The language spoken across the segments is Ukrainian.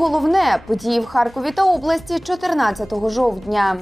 головне події в Харкові та області 14 жовтня.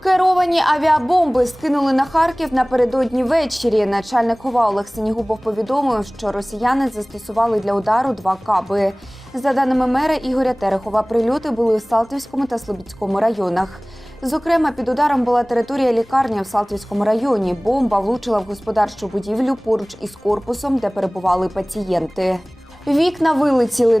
Керовані авіабомби скинули на Харків напередодні ввечері. Начальник ХОВА Олег Синігубов повідомив, що росіяни застосували для удару два каби. За даними мера Ігоря Терехова, прильоти були в Салтівському та Слобідському районах. Зокрема, під ударом була територія лікарні в Салтівському районі. Бомба влучила в господарчу будівлю поруч із корпусом, де перебували пацієнти. Вікна вилетіли,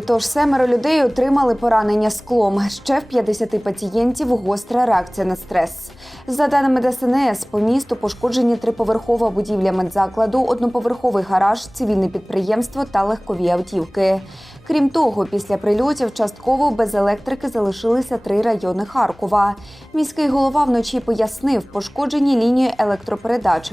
тож семеро людей отримали поранення склом. Ще в 50 пацієнтів гостра реакція на стрес. За даними ДСНС, по місту пошкоджені триповерхова будівля медзакладу, одноповерховий гараж, цивільне підприємство та легкові автівки. Крім того, після прильотів частково без електрики залишилися три райони Харкова. Міський голова вночі пояснив, пошкоджені лінії електропередач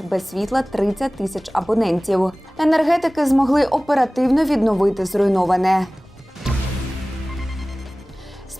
без світла 30 тисяч абонентів. Енергетики змогли оперативно відновити зруйноване.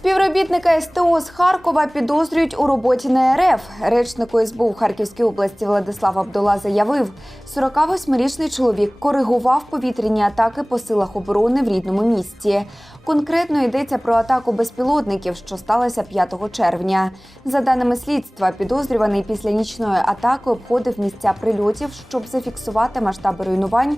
Співробітника СТО з Харкова підозрюють у роботі на РФ. Речнику СБУ в Харківській області Владислав Абдула заявив, 48-річний чоловік коригував повітряні атаки по силах оборони в рідному місті. Конкретно йдеться про атаку безпілотників, що сталася 5 червня. За даними слідства, підозрюваний після нічної атаки обходив місця прильотів, щоб зафіксувати масштаби руйнувань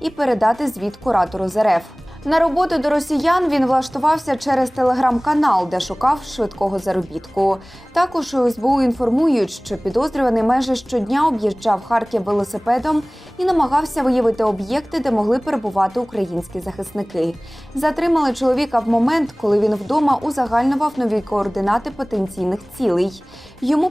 і передати звіт куратору з РФ. На роботу до росіян він влаштувався через телеграм-канал, де шукав швидкого заробітку. Також у СБУ інформують, що підозрюваний майже щодня об'їжджав Харків велосипедом і намагався виявити об'єкти, де могли перебувати українські захисники. Затримали чоловіка в момент, коли він вдома узагальнював нові координати потенційних цілей. Йому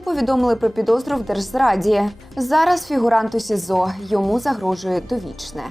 повідомили про підозру в держзраді. Зараз фігурант у СІЗО йому загрожує довічне.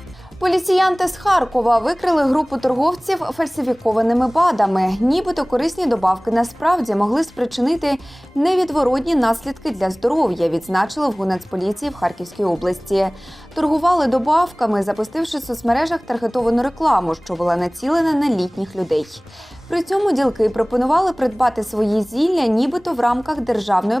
Поліціянти з Харкова викрили групу торговців фальсифікованими БАДами. Нібито корисні добавки насправді могли спричинити невідворотні наслідки для здоров'я, відзначили в Гунацполіції в Харківській області. Торгували добавками, запустивши в соцмережах таргетовану рекламу, що була націлена на літніх людей. При цьому ділки пропонували придбати свої зілля, нібито в рамках державної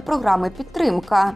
програми підтримка.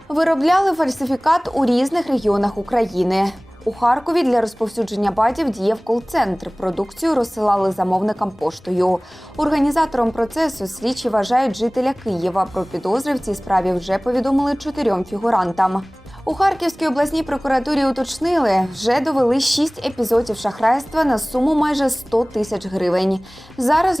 Виробляли фальсифікат у різних регіонах України. У Харкові для розповсюдження бадів діяв кол-центр. Продукцію розсилали замовникам поштою. Організатором процесу слідчі вважають жителя Києва. Про підозри в цій справі вже повідомили чотирьом фігурантам. У Харківській обласній прокуратурі уточнили, вже довели шість епізодів шахрайства на суму майже 100 тисяч гривень. Зараз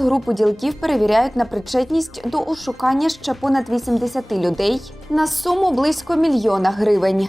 групу ділків перевіряють на причетність до ошукання ще понад 80 людей на суму близько мільйона гривень.